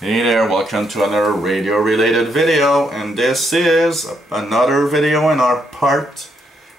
Hey there, welcome to another radio related video and this is another video in our part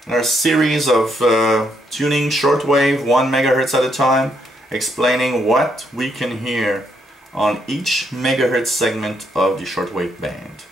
in our series of uh, tuning shortwave 1 megahertz at a time explaining what we can hear on each megahertz segment of the shortwave band.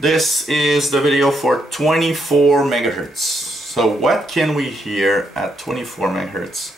This is the video for 24 megahertz. So what can we hear at 24 megahertz?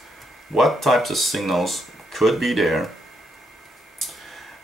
What types of signals could be there?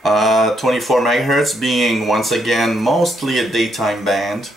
Uh, 24 megahertz being once again mostly a daytime band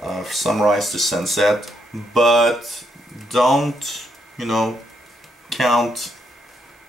uh, sunrise to sunset but don't you know count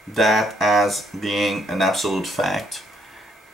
that as being an absolute fact.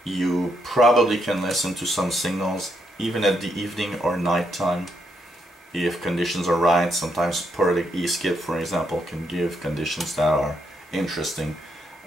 You probably can listen to some signals even at the evening or night time if conditions are right sometimes sporadic e-skip for example can give conditions that are interesting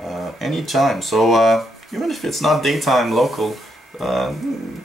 uh, anytime. So uh, even if it's not daytime local, uh,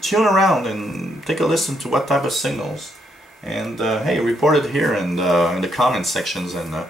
tune around and take a listen to what type of signals. And uh, hey, report it here in the, in the comment sections and uh,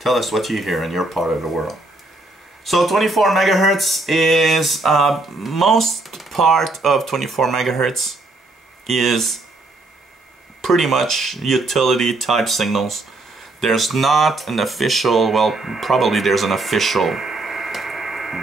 tell us what you hear in your part of the world. So 24 megahertz is uh, most part of 24 megahertz is pretty much utility type signals. There's not an official, well, probably there's an official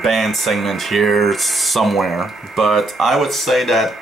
band segment here somewhere but I would say that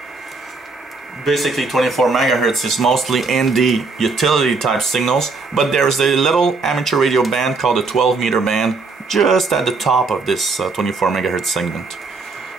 basically 24 megahertz is mostly in the utility type signals but there's a little amateur radio band called the 12 meter band just at the top of this uh, 24 megahertz segment.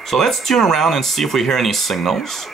So let's tune around and see if we hear any signals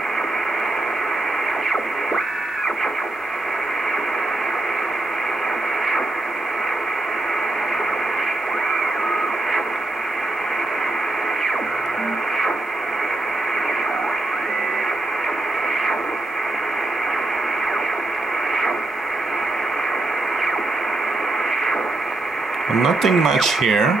Nothing much here.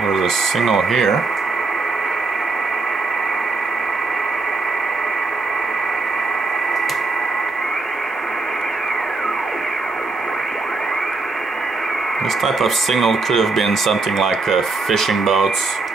There's a signal here. This type of signal could have been something like uh, fishing boats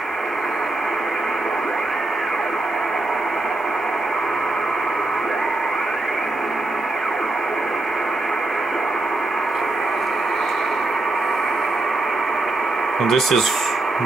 this is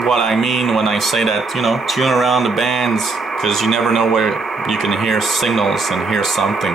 what I mean when I say that, you know, tune around the bands because you never know where you can hear signals and hear something.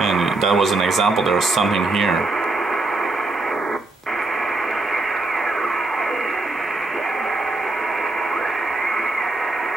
And that was an example, there was something here.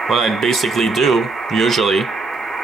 What I basically do, usually,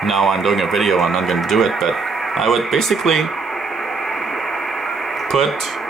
now I'm doing a video, I'm not going to do it, but I would basically put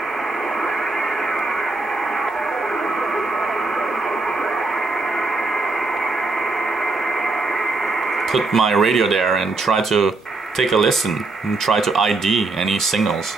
put my radio there and try to take a listen and try to ID any signals.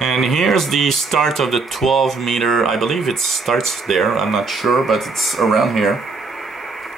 And here's the start of the 12 meter, I believe it starts there, I'm not sure, but it's around here.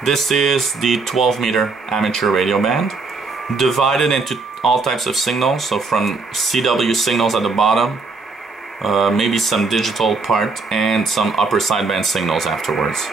This is the 12 meter amateur radio band, divided into all types of signals, so from CW signals at the bottom uh, maybe some digital part and some upper sideband signals afterwards.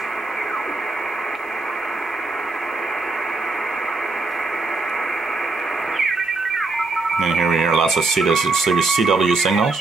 And here we hear lots of CW signals.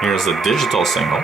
Here's a digital signal.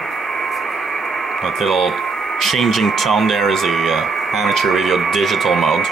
That little changing tone there is a uh, amateur radio digital mode.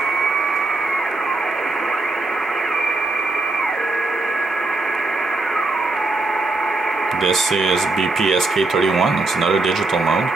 This is BPSK31, it's another digital mode.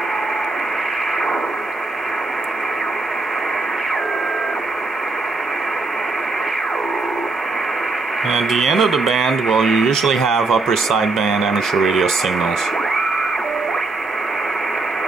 At the end of the band, well, you usually have upper sideband amateur radio signals.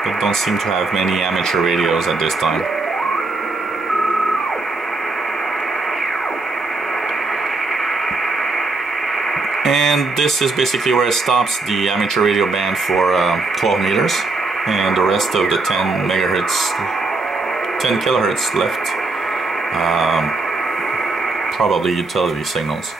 But don't seem to have many amateur radios at this time. And this is basically where it stops the amateur radio band for uh, 12 meters. And the rest of the 10 megahertz 10 kilohertz left um, probably utility signals.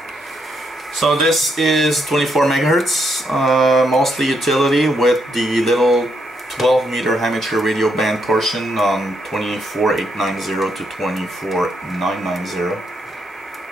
So this is 24 megahertz uh, mostly utility with the little 12 meter amateur radio band portion on 24890 to 24990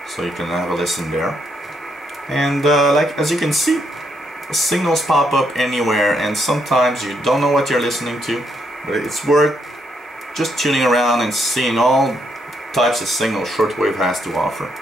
so you can have a listen there and uh, like as you can see signals pop up anywhere and sometimes you don't know what you're listening to but it's worth just tuning around and seeing all types of signals shortwave has to offer.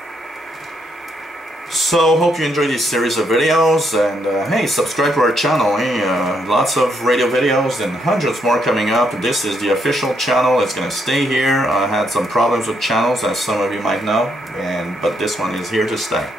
So hope you enjoyed this series of videos and uh, hey subscribe to our channel hey uh, lots of radio videos and hundreds more coming up. This is the official channel it's gonna stay here. I had some problems with channels as some of you might know and but this one is here to stay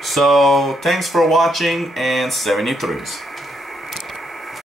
so thanks for watching and 73s.